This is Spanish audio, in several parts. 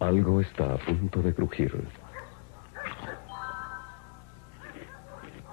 Algo está a punto de crujir.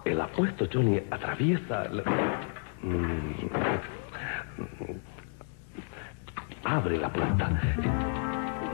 El apuesto Johnny atraviesa... la- Mm. Abre la puerta.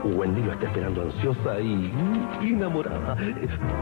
Wendy lo está esperando ansiosa y enamorada.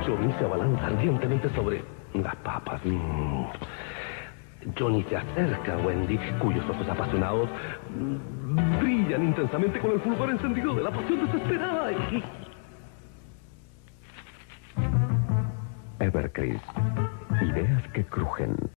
Johnny se abalanza ardientemente sobre las papas. Mm. Johnny se acerca a Wendy, cuyos ojos apasionados intensamente con el fulgor encendido de la pasión desesperada. Y... Ideas que crujen.